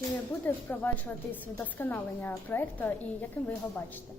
Чи буде впроваджуватись вдосконалення проекту і яким ви його бачите?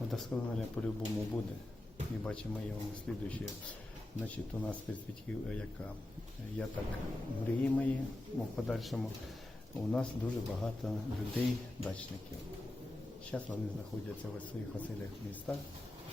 Вдосконалення по-любому буде. І бачимо його слідуюче. Значить, у нас перспектива яка? Я так мрії мої в подальшому. У нас дуже багато людей, дачників. Зараз вони знаходяться в своїх оселях містах.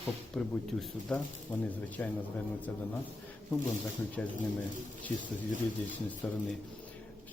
По прибуттю сюди вони, звичайно, звернуться до нас. Ми будемо заключати з ними чисто з юридичної сторони,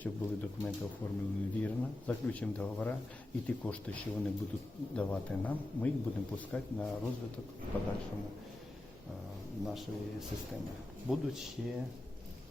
щоб були документи оформлені вірно, заключимо договори і ті кошти, що вони будуть давати нам, ми їх будемо пускати на розвиток в подальшому е, нашої системи. Будуть ще,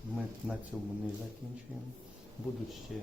ми на цьому не закінчуємо, будуть ще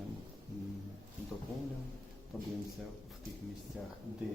доповнюємо, подивимося в тих місцях, де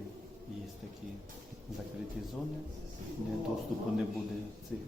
є такі закриті зони, де доступу не буде цих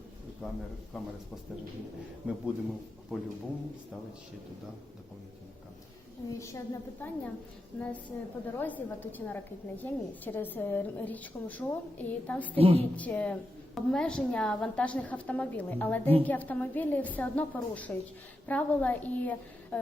камер, камери спостереження. Ми будемо по-любому ставити ще туди доповнительні камери. І ще одне питання. У нас е, по дорозі Ватутіна Ракитна є міст через е, річку Мжу, і там стоїть е, обмеження вантажних автомобілів, але деякі автомобілі все одно порушують правила і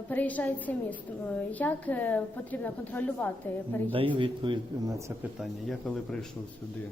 переїжджають цей міст. Як потрібно контролювати переїзд? Даю відповідь на це питання. Я коли прийшов сюди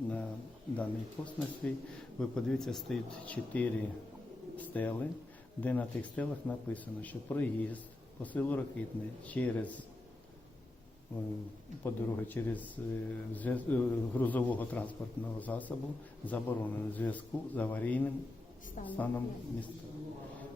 на даний пост на свій, ви подивіться, стоїть чотири стели, де на тих стелах написано, що проїзд по селу Ракитне через е, по через е, е, грузового транспортного засобу заборонено в зв'язку з аварійним Станом. станом міста.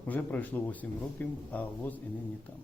Вже пройшло 8 років, а ВОЗ і нині там.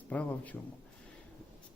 Справа в чому?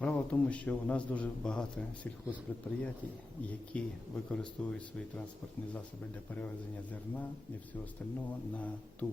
Справа в тому, що у нас дуже багато сільхозпредприятій, які використовують свої транспортні засоби для перевезення зерна і всього остального на ту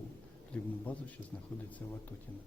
хлібну базу, що знаходиться в Атотіно.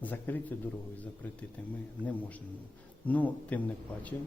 Закрити дорогу і запретити ми не можемо. Ну, тим не паче,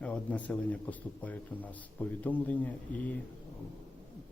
від населення поступають у нас повідомлення і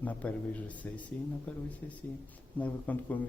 на першій же сесії, на першій сесії на виконкомі.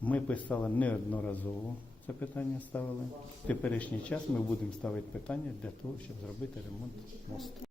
Ми писали неодноразово це питання ставили. В теперішній час ми будемо ставити питання для того, щоб зробити ремонт мосту.